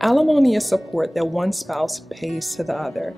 Alimony is support that one spouse pays to the other.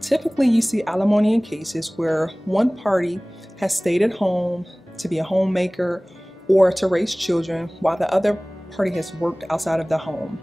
Typically, you see alimony in cases where one party has stayed at home to be a homemaker or to raise children while the other party has worked outside of the home.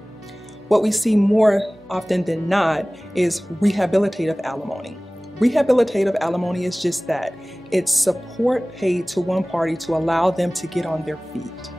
What we see more often than not is rehabilitative alimony. Rehabilitative alimony is just that. It's support paid to one party to allow them to get on their feet.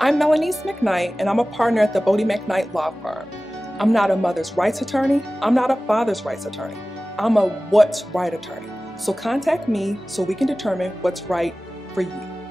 I'm Melanice McKnight, and I'm a partner at the Bodie McKnight Law Firm. I'm not a mother's rights attorney. I'm not a father's rights attorney. I'm a what's right attorney. So contact me so we can determine what's right for you.